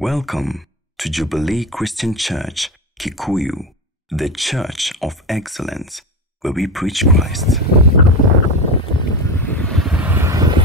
Welcome to Jubilee Christian Church, Kikuyu, the church of excellence, where we preach Christ.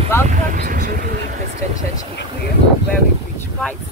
Welcome to Jubilee Christian Church Kikuyu, where we preach Christ,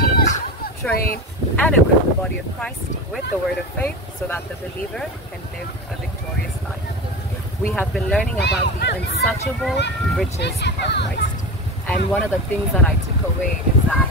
teach, train, and equip the body of Christ with the word of faith so that the believer can live a victorious life. We have been learning about the unsearchable riches of Christ. And one of the things that I took away is that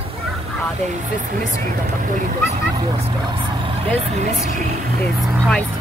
uh, there is this mystery that the Holy Ghost reveals to us. This mystery is Christ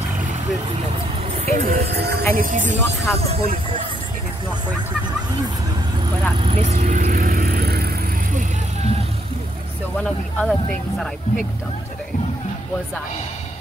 revealed in you. And if you do not have the Holy Ghost, it is not going to be easy for that mystery to you. So one of the other things that I picked up today was that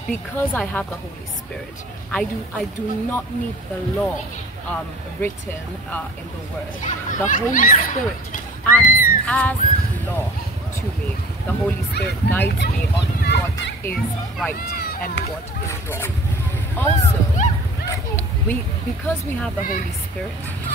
because I have the Holy Spirit, I do I do not need the law um, written uh, in the Word. The Holy Spirit acts as law to me. The Holy Spirit guides me on what is right and what is wrong. Also, we because we have the Holy Spirit,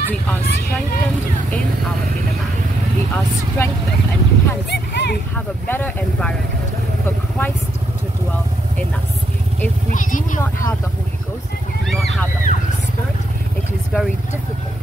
we are strengthened in our inner man. We are strengthened and hence we have a better environment for Christ to dwell in us. If we do not have the Holy Ghost, if we do not have the Holy Spirit, it is very difficult.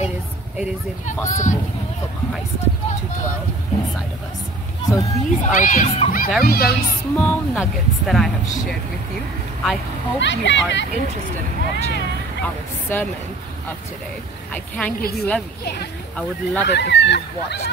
It is it is impossible for Christ to dwell inside of us. So these are just very, very small nuggets that I have shared with you. I hope you are interested in watching our sermon of today. I can't give you everything. I would love it if you watched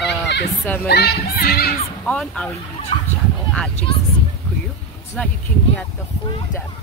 uh, the sermon series on our YouTube channel at JCC Kikuyu so that you can get the full depth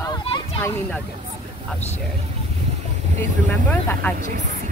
of the tiny nuggets I've shared. Please remember that at JCC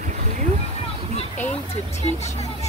aim to teach,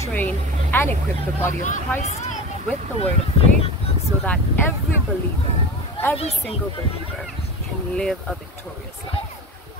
train, and equip the body of Christ with the word of faith so that every believer, every single believer, can live a victorious life.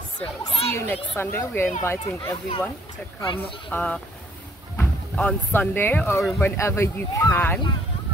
So, see you next Sunday. We are inviting everyone to come uh, on Sunday or whenever you can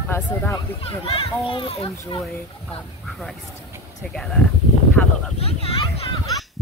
uh, so that we can all enjoy um, Christ together. Have a lovely day.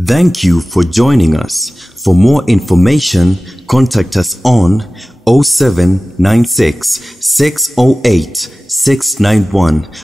Thank you for joining us. For more information, contact us on 0796 608 691